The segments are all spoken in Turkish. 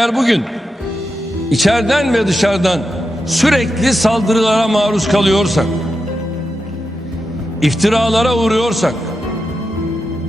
Eğer bugün içeriden ve dışarıdan sürekli saldırılara maruz kalıyorsak, iftiralara uğruyorsak,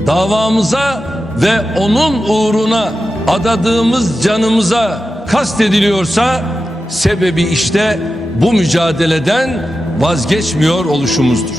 davamıza ve onun uğruna adadığımız canımıza kastediliyorsa sebebi işte bu mücadeleden vazgeçmiyor oluşumuzdur.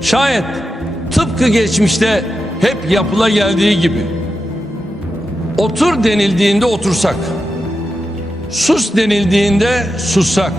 Şayet tıpkı geçmişte hep yapıla geldiği gibi otur denildiğinde otursak, sus denildiğinde sussak,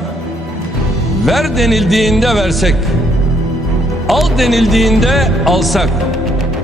ver denildiğinde versek, al denildiğinde alsak,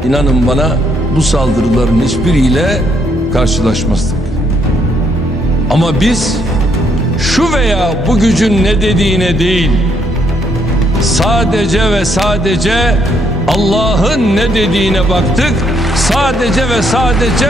inanın bana bu saldırıların hiçbiriyle karşılaşmazdık. Ama biz şu veya bu gücün ne dediğine değil, sadece ve sadece Allah'ın ne dediğine baktık. Sadece ve sadece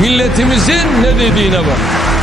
milletimizin ne dediğine baktık.